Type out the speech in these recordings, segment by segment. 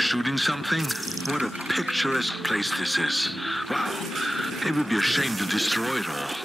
shooting something? What a picturesque place this is. Wow. It would be a shame to destroy it all.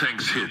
Tanks hit.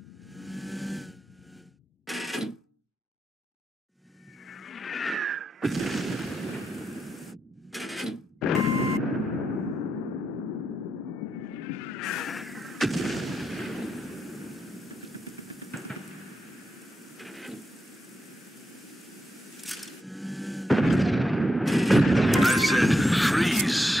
I said freeze.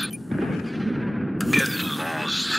Get lost.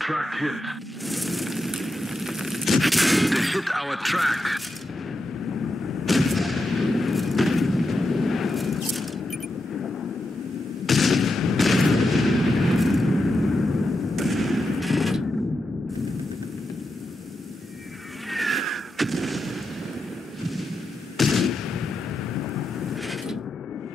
Track hit. They hit our track.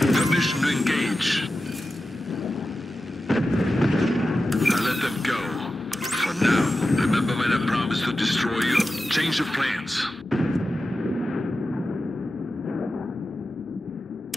Permission to engage. I let them go. For now, remember when I promised to destroy you? Change of plans.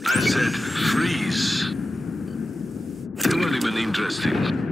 I said freeze. They weren't even interesting.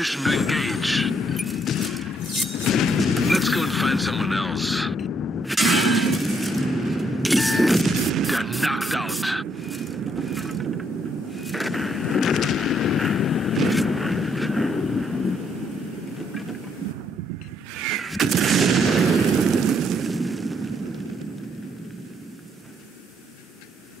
To engage. Let's go and find someone else.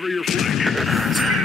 Cover your flank.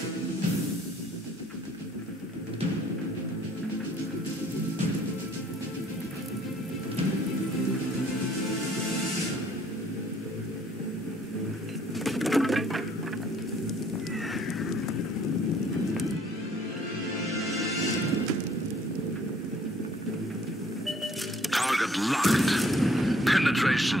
concentration.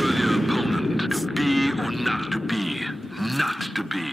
Earlier opponent to be or not to be, not to be.